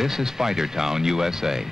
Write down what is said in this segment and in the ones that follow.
This is Fighter Town, USA,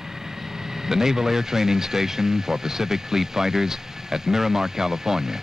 the Naval Air Training Station for Pacific Fleet fighters at Miramar, California.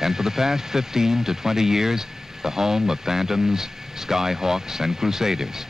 And for the past 15 to 20 years, the home of Phantoms, Skyhawks, and Crusaders.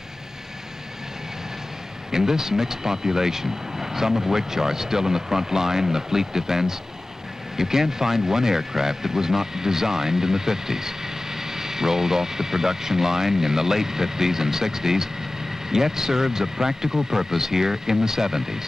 In this mixed population, some of which are still in the front line in the fleet defense, you can't find one aircraft that was not designed in the 50s. Rolled off the production line in the late 50s and 60s, yet serves a practical purpose here in the 70s.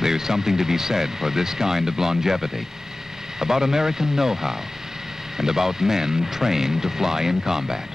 There's something to be said for this kind of longevity, about American know-how, and about men trained to fly in combat.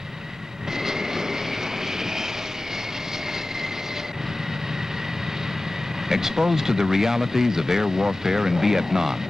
Exposed to the realities of air warfare in Vietnam,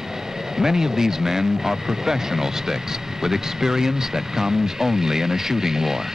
many of these men are professional sticks with experience that comes only in a shooting war.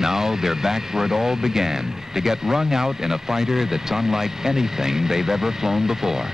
Now they're back where it all began, to get wrung out in a fighter that's unlike anything they've ever flown before.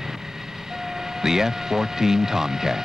The F-14 Tomcat.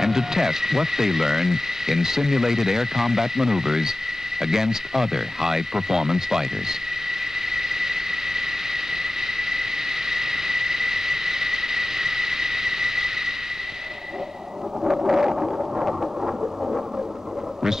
And to test what they learn in simulated air combat maneuvers against other high-performance fighters.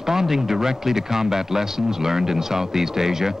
Responding directly to combat lessons learned in Southeast Asia,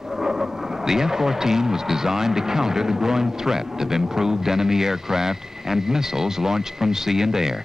the F-14 was designed to counter the growing threat of improved enemy aircraft and missiles launched from sea and air.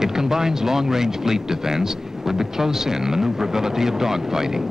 It combines long-range fleet defense with the close-in maneuverability of dogfighting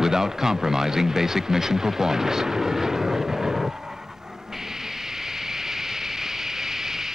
without compromising basic mission performance.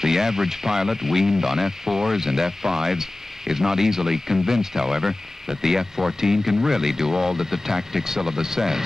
The average pilot weaned on F-4s and F-5s is not easily convinced, however, that the F-14 can really do all that the tactics syllabus says.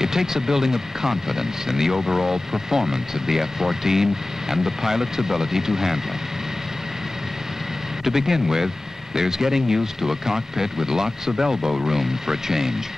It takes a building of confidence in the overall performance of the F-14 and the pilot's ability to handle it. To begin with, there's getting used to a cockpit with lots of elbow room for a change.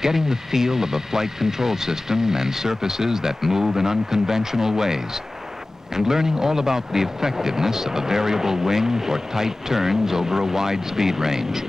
Getting the feel of a flight control system and surfaces that move in unconventional ways and learning all about the effectiveness of a variable wing for tight turns over a wide speed range.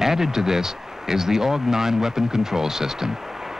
Added to this is the AWG-9 weapon control system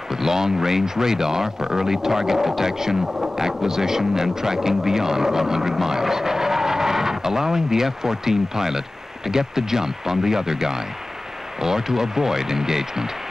with long-range radar for early target detection, acquisition, and tracking beyond 100 miles, allowing the F-14 pilot to get the jump on the other guy or to avoid engagement.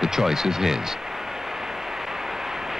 The choice is his.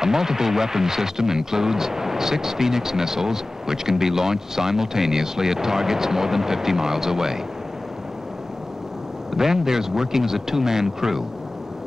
A multiple weapon system includes six Phoenix missiles, which can be launched simultaneously at targets more than 50 miles away. Then there's working as a two-man crew,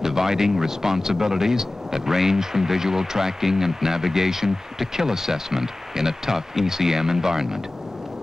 dividing responsibilities that range from visual tracking and navigation to kill assessment in a tough ECM environment,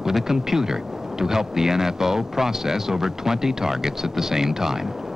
with a computer to help the NFO process over 20 targets at the same time.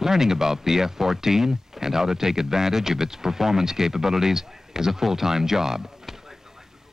Learning about the F-14 and how to take advantage of its performance capabilities is a full-time job.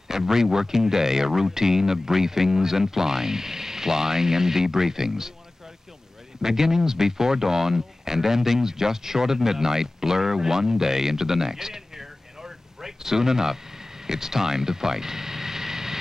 Every working day, a routine of briefings and flying, flying and debriefings. Beginnings before dawn and endings just short of midnight blur one day into the next. Soon enough, it's time to fight.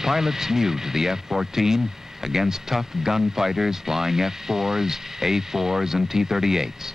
Pilots new to the F-14 against tough gunfighters flying F-4s, A-4s, and T-38s.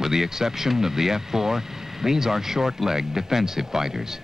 With the exception of the F-4, these are short-legged defensive fighters.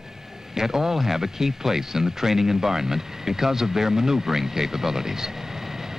Yet all have a key place in the training environment because of their maneuvering capabilities.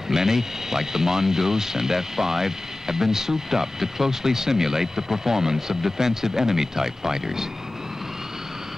Many, like the Mongoose and F-5, have been souped up to closely simulate the performance of defensive enemy-type fighters.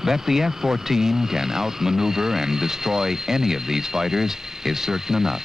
That the F-14 can outmaneuver and destroy any of these fighters is certain enough.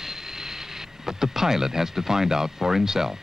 But the pilot has to find out for himself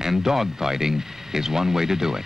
and dogfighting is one way to do it.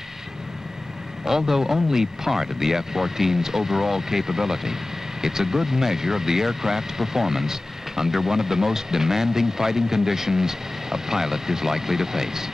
Although only part of the F-14's overall capability, it's a good measure of the aircraft's performance under one of the most demanding fighting conditions a pilot is likely to face.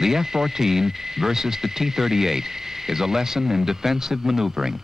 The F-14 versus the T-38 is a lesson in defensive maneuvering.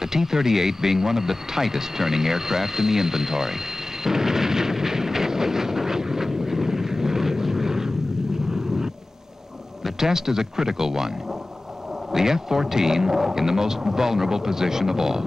The T-38 being one of the tightest turning aircraft in the inventory. The test is a critical one. The F-14 in the most vulnerable position of all.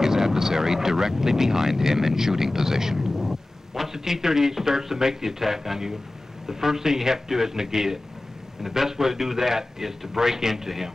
His adversary directly behind him in shooting position. Once the T-38 starts to make the attack on you, the first thing you have to do is negate it. And the best way to do that is to break into him.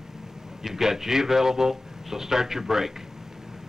You've got G available, so start your break.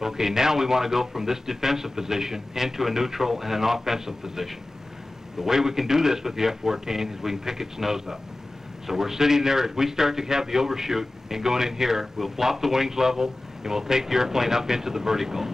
Okay, now we want to go from this defensive position into a neutral and an offensive position. The way we can do this with the F-14 is we can pick its nose up. So we're sitting there, as we start to have the overshoot and going in here, we'll flop the wings level and we'll take the airplane up into the vertical.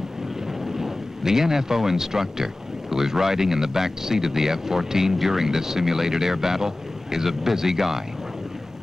The NFO instructor, who is riding in the back seat of the F-14 during this simulated air battle, is a busy guy.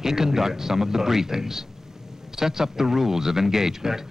He conducts some of the briefings, sets up the rules of engagement,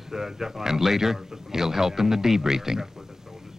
and later he'll help in the debriefing.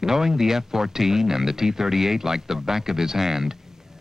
Knowing the F-14 and the T-38 like the back of his hand,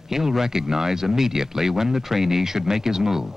he'll recognize immediately when the trainee should make his move,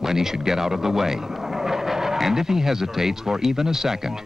when he should get out of the way. And if he hesitates for even a second,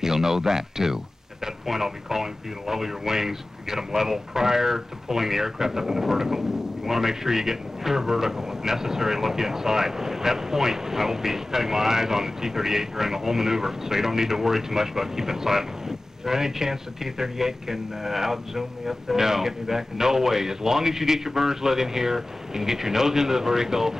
he'll know that too. At that point, I'll be calling for you to level your wings to get them level prior to pulling the aircraft up into vertical. You want to make sure you get in pure vertical. If necessary, look inside. At that point, I will be setting my eyes on the T-38 during the whole maneuver, so you don't need to worry too much about keeping silent. Is there any chance the T-38 can uh, out-zoom me up there No, and get me back? in- no way. As long as you get your burners lit in here and get your nose into the vertical,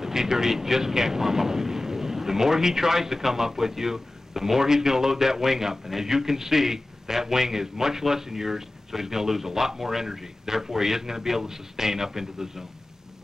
the T-38 just can't climb up with you. The more he tries to come up with you, the more he's going to load that wing up. And as you can see, that wing is much less than yours, so he's going to lose a lot more energy. Therefore, he isn't going to be able to sustain up into the zone.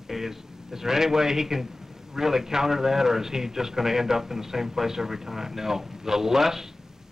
Okay, Is, is there any way he can really counter that, or is he just going to end up in the same place every time? No, the less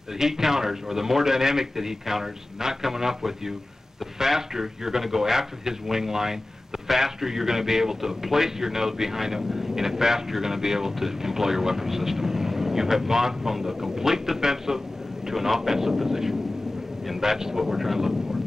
that he counters, or the more dynamic that he counters, not coming up with you, the faster you're going to go after his wing line, the faster you're going to be able to place your nose behind him, and the faster you're going to be able to employ your weapon system. You have gone from the complete defensive to an offensive position, and that's what we're trying to look for.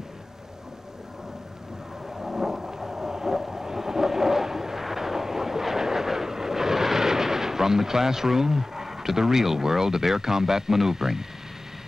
From the classroom to the real world of air combat maneuvering,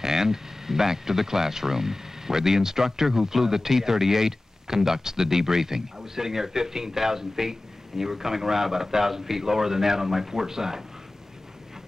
and back to the classroom, where the instructor who flew the T-38 conducts the debriefing. I was sitting there at 15,000 feet, and you were coming around about 1,000 feet lower than that on my port side.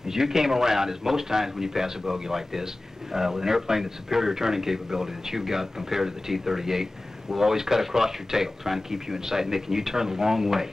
As you came around, as most times when you pass a bogey like this, uh, with an airplane that's superior turning capability that you've got compared to the T-38, will always cut across your tail, trying to keep you in sight, making you turn the long way,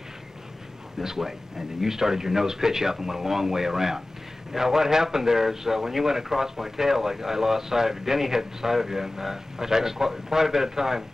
this way. And then you started your nose pitch up and went a long way around. Now, what happened there is uh, when you went across my tail, I, I lost sight of you. Denny had sight of you, and uh, I That's- spent quite, quite a bit of time,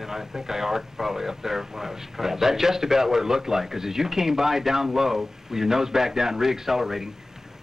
and I think I arced probably up there when I was trying Yeah, to that's just about what it looked like, because as you came by down low, with your nose back down, re-accelerating,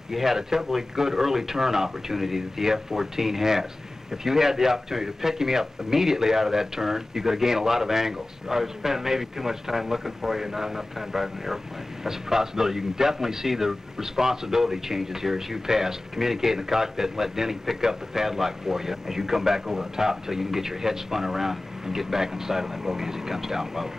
you had a typically good early turn opportunity that the F-14 has. If you had the opportunity to pick me up immediately out of that turn, you could gain a lot of angles. I was spending maybe too much time looking for you and not enough time driving the airplane. That's a possibility. You can definitely see the responsibility changes here as you pass. Communicate in the cockpit and let Denny pick up the padlock for you as you come back over the top until you can get your head spun around and get back inside of that bogey as he comes down low.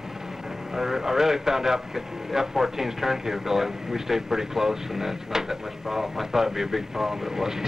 I, re- I really found out because F-14's turn capability, we stayed pretty close, and that's not that much problem. I thought it'd be a big problem, but it wasn't.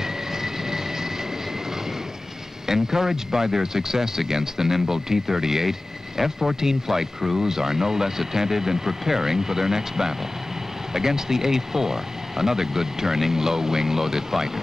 Encouraged by their success against the nimble T-38, F-14 flight crews are no less attentive in preparing for their next battle against the A-4, another good turning low-wing loaded fighter.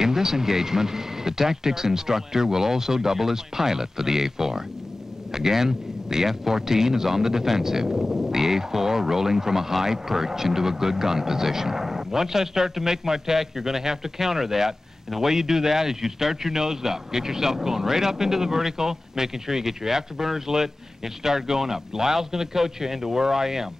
In this engagement, the tactics instructor will also double as pilot for the A-4. Again, the F-14 is on the defensive, the A-4 rolling from a high perch into a good gun position. Once I start to make my attack, you're going to have to counter that. And the way you do that is you start your nose up. Get yourself going right up into the vertical, making sure you get your afterburners lit, and start going up. Lyle's going to coach you into where I am.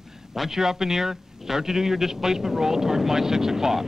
Once you're up in here, start to do your displacement roll towards my 6 o'clock.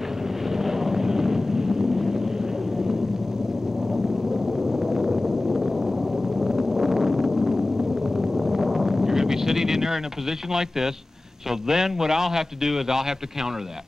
You're going to be sitting in there in a position like this. So then what I'll have to do is I'll have to counter that.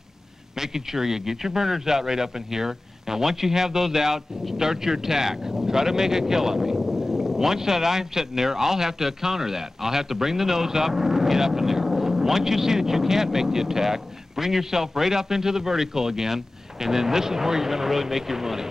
Making sure you get your burners out right up in here. Now once you have those out, start your attack. Try to make a kill on me. Once that I'm sitting there, I'll have to counter that. I'll have to bring the nose up, get up in there. Once you see that you can't make the attack, bring yourself right up into the vertical again, and then this is where you're going to really make your money.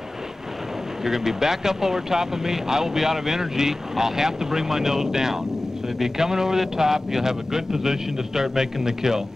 You're going to be back up over top of me. I will be out of energy. I'll have to bring my nose down. So if you're coming over the top. You'll have a good position to start making the kill.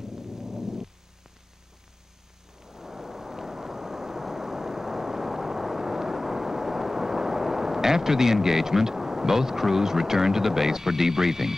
After the engagement, both crews return to the base for debriefing.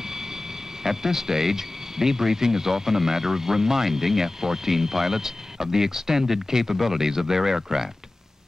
At this stage, debriefing is often a matter of reminding F-14 pilots of the extended capabilities of their aircraft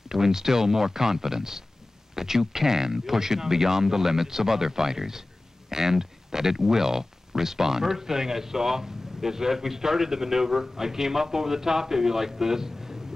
to instill more confidence that you can push it beyond the limits of other fighters and that it will respond. First thing I saw is as we started the maneuver, I came up over the top of you like this.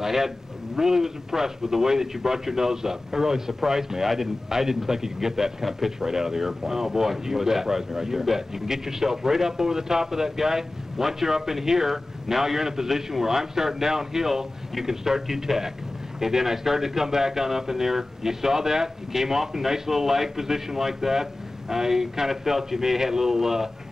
I had really was impressed with the way that you brought your nose up. It really surprised me. I didn't I didn't think you could get that kind of pitch right out of the airplane. Oh boy, you really bet. surprised me right you there. bet. You can get yourself right up over the top of that guy. Once you're up in here, now you're in a position where I'm starting downhill, you can start to attack. And then I started to come back on up in there. You saw that? You came off in a nice little lag position like that. I kind of felt you may have had a little uh,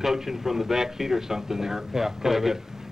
coaching from the back seat or something there. Yeah,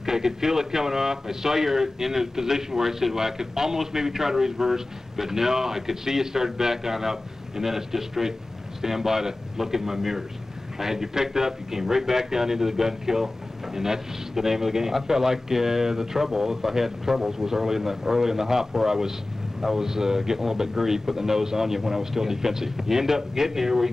I could, feel it coming off. I saw you're in a position where I said, well, I could almost maybe try to reverse, but no, I could see you started back on up, and then it's just straight stand by to look in my mirrors. I had you picked up, you came right back down into the gun kill, and that's the name of the game. I felt like uh, the trouble, if I had troubles, was early in the early in the hop where I was I was uh, getting a little bit greedy, putting the nose on you when I was still defensive. You end up getting here where you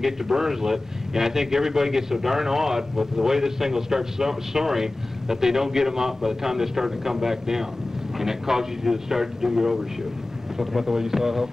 get your burners lit, and I think everybody gets so darn awed with the way this thing will start so- soaring that they don't get them out by the time they're starting to come back down, and it causes you to start to do your overshoot. Something about the way you saw it, Hope?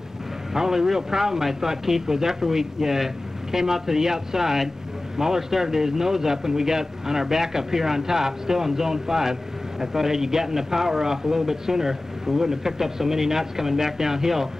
Our only real problem, I thought, Keith, was after we uh, came out to the outside, Muller started his nose up and we got on our back up here on top, still in zone five. I thought had you gotten the power off a little bit sooner, we wouldn't have picked up so many knots coming back downhill.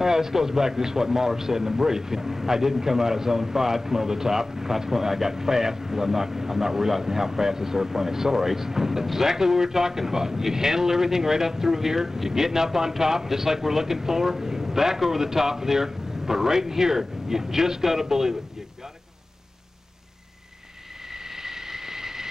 Uh, this goes back to just what Mahler said in the brief. I didn't come out of zone five, come over the top. Consequently, I got fast because I'm not I'm not realizing how fast this airplane accelerates. That's exactly what we're talking about. You handle everything right up through here. You're getting up on top, just like we're looking for. Back over the top of there. But right in here, you just got to believe it. You got to. come.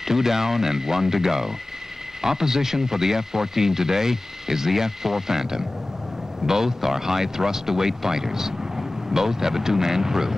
Two down and one to go. Opposition for the F-14 today is the F-4 Phantom. Both are high thrust-to-weight fighters. Both have a two-man crew.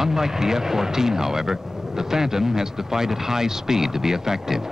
Unlike the F-14, however, the Phantom has to fight at high speed to be effective,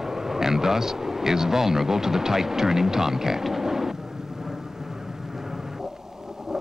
and thus is vulnerable to the tight-turning Tomcat.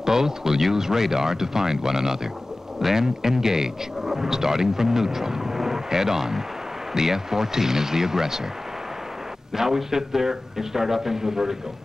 Both will use radar to find one another, then engage, starting from neutral, head on. The F-14 is the aggressor. Now we sit there and start up into the vertical.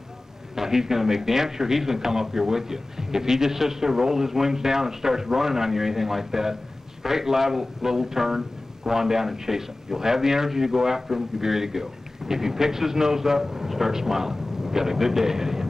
Now he's going to make damn sure he's going to come up here with you. If he just sits there, rolls his wings down, and starts running on you or anything like that, straight lateral little turn, go on down and chase him. You'll have the energy to go after him. You'll be ready to go. If he picks his nose up, start smiling. You've got a good day ahead of you.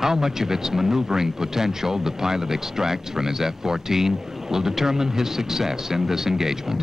How much of its maneuvering potential the pilot extracts from his F-14 will determine his success in this engagement.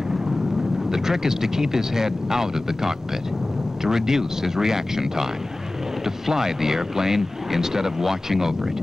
The trick is to keep his head out of the cockpit, to reduce his reaction time, to fly the airplane instead of watching over it,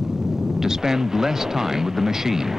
to spend less time with the machine,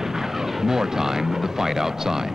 more time with the fight outside.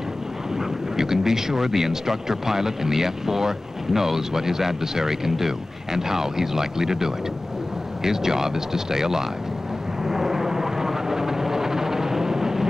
You can be sure the instructor pilot in the F-4 knows what his adversary can do and how he's likely to do it. His job is to stay alive.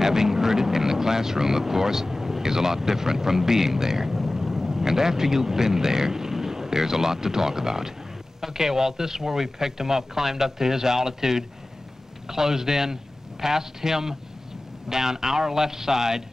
Having heard it in the classroom, of course, is a lot different from being there. And after you've been there, there's a lot to talk about. Okay, Walt, this is where we picked him up, climbed up to his altitude, closed in, passed him down our left side,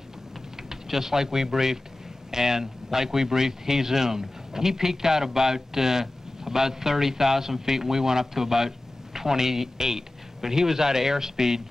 just like we briefed, and like we briefed, he zoomed. He peaked out about uh, about 30,000 feet, and we went up to about 28. But he was out of airspeed,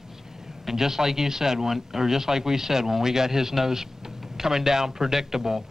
and just like you said, when or just like we said, when we got his nose coming down predictable,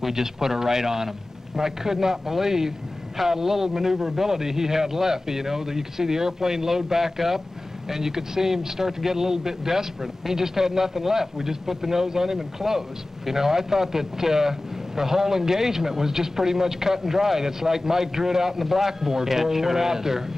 we just put it right on him. I could not believe how little maneuverability he had left. You know, you could see the airplane load back up, and you could see him start to get a little bit desperate. He just had nothing left. We just put the nose on him and close. You know, I thought that uh, the whole engagement was just pretty much cut and dried. It's like Mike drew it out in the blackboard Yeah, it before we sure went out is. there.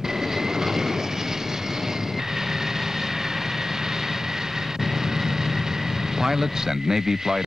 Pilots and Navy flight